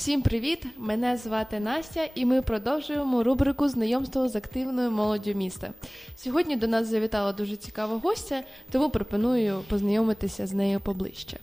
Всім привіт! Мене звати Настя, і ми продовжуємо рубрику знайомство з активною молоддю міста. Сьогодні до нас завітала дуже цікава гостя, тому пропоную познайомитися з нею поближче.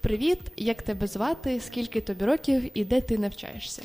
Привіт, як тебе звати? Скільки тобі років і де ти навчаєшся?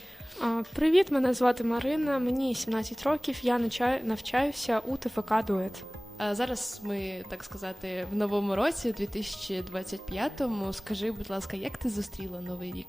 Привіт, мене звати Марина, мені 17 років, я навчаю- навчаюся у ТФК Дует. Зараз ми, так сказати, в новому році, 2025-му. Скажи, будь ласка, як ти зустріла новий рік?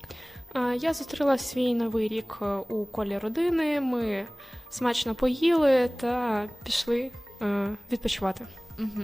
Я зустріла свій новий рік е, у колі родини. Ми смачно поїли та пішли е, відпочивати. Угу.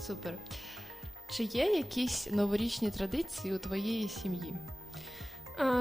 Супер. Чи є якісь новорічні традиції у твоєї сім'ї?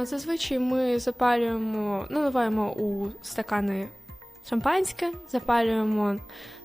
Зазвичай ми запалюємо, наливаємо у стакани шампанське, запалюємо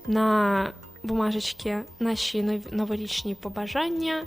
на бумажечки наші нов- новорічні побажання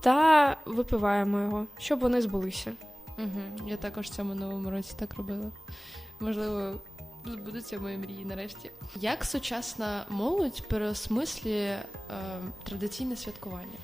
та випиваємо його, щоб вони збулися. Угу. Я також в цьому новому році так робила. Можливо, збудуться мої мрії нарешті. Як сучасна молодь переосмислює е, традиційне святкування?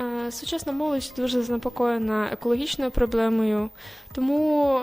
Е, Сучасна молодь дуже занепокоєна екологічною проблемою, тому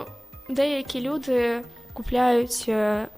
деякі люди купляють е,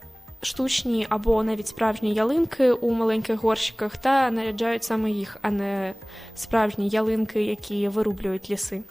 штучні або навіть справжні ялинки у маленьких горщиках та наряджають саме їх, а не справжні ялинки, які вирублюють ліси.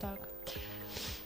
Так.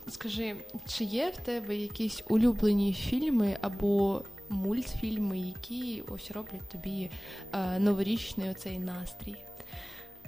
Скажи, чи є в тебе якісь улюблені фільми або мультфільми, які ось роблять тобі е, новорічний оцей настрій?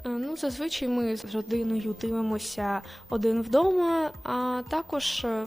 Е, Ну, зазвичай ми з родиною дивимося один вдома, а також е,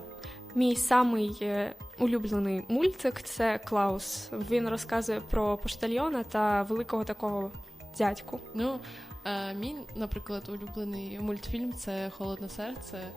мій самий е, улюблений мультик це Клаус. Він розказує про поштальйона та великого такого дядьку. Ну, е, мій, наприклад, улюблений мультфільм це Холодне серце.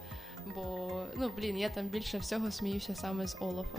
Бо, ну блін, я там більше всього сміюся саме з Олафа.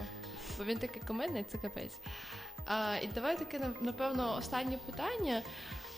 Бо він такий комедний, це капець. А, і давай таке, нап- напевно, останнє питання.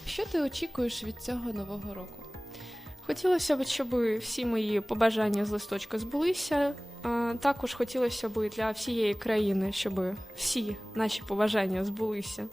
Що ти очікуєш від цього нового року? Хотілося б, щоб всі мої побажання з листочка збулися. Також хотілося б для всієї країни, щоб всі наші побажання збулися.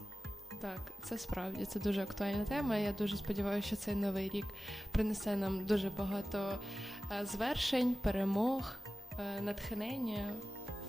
Так, це справді це дуже актуальна тема. Я дуже сподіваюся, що цей новий рік принесе нам дуже багато е, звершень, перемог, е, натхнення.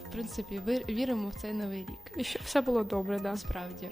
В принципі, віримо в цей новий рік. І щоб все було добре, да. Насправді.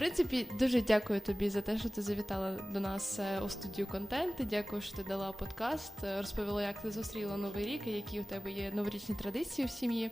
Принципі, дуже дякую тобі за те, що ти завітала до нас е, у студію контенту. Дякую, що ти дала подкаст, е, розповіла, як ти зустріла новий рік і які у тебе є новорічні традиції в сім'ї.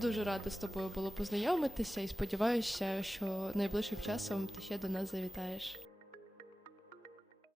Дуже рада з тобою було познайомитися і сподіваюся, що найближчим часом ти ще до нас завітаєш.